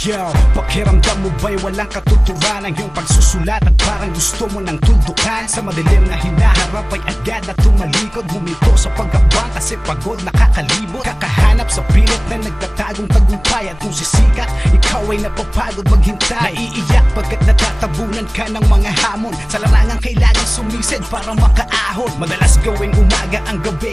Yo, pakiramdam mo ba'y walang katuturan? Ang iyong pagsusulat at parang gusto mo ng tuldukan. Sa madilim na hinaharap ay agad na tumalikod. Humito sa pagkabang kasi pagod nakakalibot. Kakahanap sa pilit na nagtatagong tagumpay At kung sisikat, ikaw ay napapagod maghintay. Naiiyak pagkat natatabunan ka ng mga hamon. Sa larangan kailangan sumisid para makaahon. Madalas gawing umaga ang gabi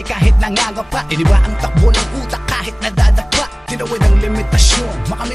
kahit nangangapa Iniwa ang takbo ng utak kahit nadadapa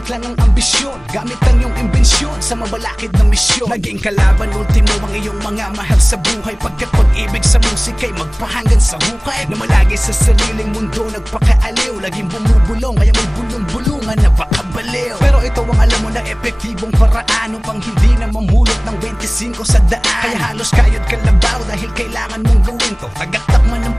Makamit lang ang ambisyon. Gamit ang iyong imbensyon Sa mabalakid na misyon. Naging kalaban ultimo ang iyong mga mahal sa buhay. Pagkat pag-ibig sa musika'y magpahanggan sa hukay. Na malagi sa sariling mundo nagpakaaliw. Laging bumubulong kaya may bulong-bulungan na pakabaliw Pero ito ang alam mo na epektibong paraan Upang hindi na mamulot ng 25 sa daan. Kaya halos kayod kalabaw dahil kailangan mong gawin to. Tagaktak man ng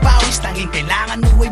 pawis tanging kailangan mo ay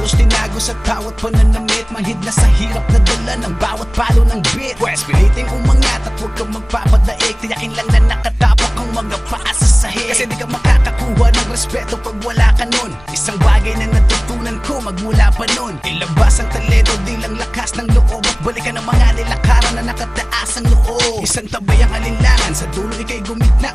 galos tinago sa tawat pananamit. Manhid na sa hirap na dala ng bawat palo ng beat Pwes piliting umangat at huwag kang magpapadaig. Tiyakin lang na nakatapak ang mga paa sa sahig. Kasi di ka makakakuha ng respeto pag wala ka nun. Isang bagay na natutunan ko magmula pa nun. Ilabas ang talento, di lang lakas ng loob. At balikan ang mga nilakaran na nakataas ang loob. Isang tabay ang alinlangan, sa dulo ikay gumitna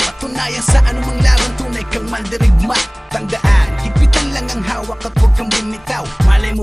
Patunayan sa anumang laban, tunay kang mandirigma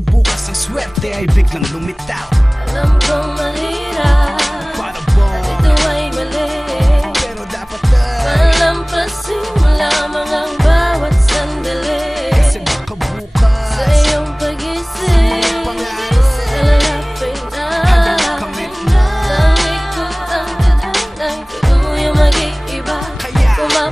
Malay mo bukas ang swerte ay biglang lumitaw. Alam kong mahirap Para ba? Ito ay mali. Pero dapat ay Palampasin mo lamang ang bawat sandali. Kasi baka bukas. Sa iyong pag-isip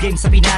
game sa Pinas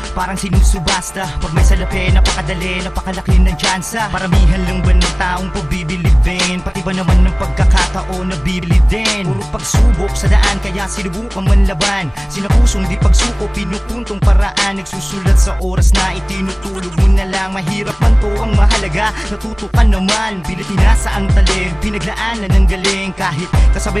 Parang sinusubasta. Pag may salapi, napakadali, napakalaki ng tsansa Paramihan lang ba ng taong pabibilibin? Pati ba naman ng pagkakataon na bibili din Puro pagsubok sa daan, kaya sinubukan man laban. Sinapusong di pagsuko, pinupuntong paraan. Nagsusulat sa oras na itinutulog mo na lang. Mahirap man to ang mahalaga, natuto ka naman. Pilipinas ang talim, pinaglaanan ng galing. Kahit kasabay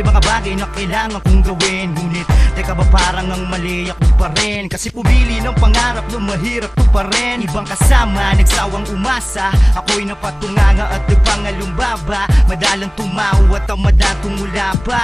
mga bagay na kailangan kong gawin. Ngunit, teka ba parang ang mali ako pa rin. Kasi pumili ng pangarap na mahirap to pa rin. Ibang kasama, nagsawang umasa. Ako'y napatunganga at nagpangalumbaba. Madalang tumaw at ang madatong mula pa.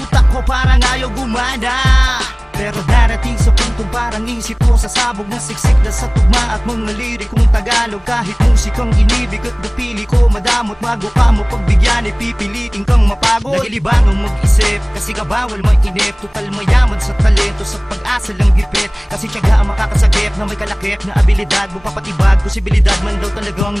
Utak ko parang ayaw gumana pero darating sa puntong parang isip ko Sasabog na siksik na sa tugma at mga lirikong Tagalog. Kahit musikang inibig at napili ko Madamot bago ka mo pagbigyan ay pipilitin kang mapagod. Dahil ibang ang mag-isip kasi ka bawal mainip. Total mayaman sa talento sa pag-asa lang gipit. Kasi tiyaga ang makakasagip na may kalakip na abilidad. Magpapatibag, posibilidad man daw talagang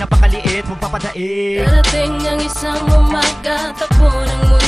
napakaliit. Magpapadaig. Darating ang isang umaga Takbo ng mundo'y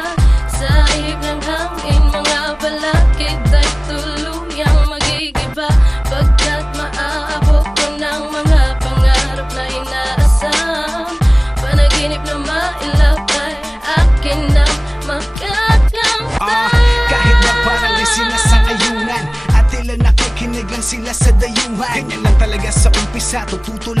sa umpisa,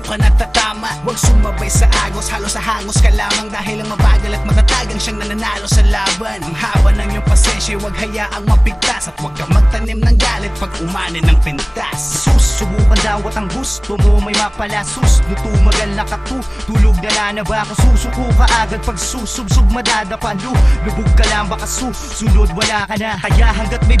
kaya tutukan at tatama Huwag sumabay sa agos, halos sa hangos ka lamang Dahil ang mabagal at matatagang siyang nananalo sa laban. Ang haba ng iyong pasensya, huwag hayaang mapigtas At huwag kang magtanim ng galit pag umanin ng pintas. Susubukan daw at ang gusto mo may mapalasus. Nutumagal na katu, tulog na na ba ako? Susuko ka agad pag susubsub madadapalu Lubog ka lang baka susunod wala ka na. Kaya hanggat may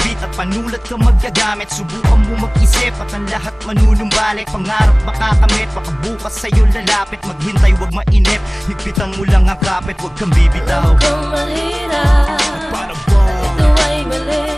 beat at panulat ka magagamit Subukan mo mag-isip at ang lahat manunumbalik Pangarap makakamit, bukas sa'yo lalapit. Maghintay wag mainip, higpitan mo lang ang kapit Huwag kang bibitaw. Alam kong mahirap? Ito ay mali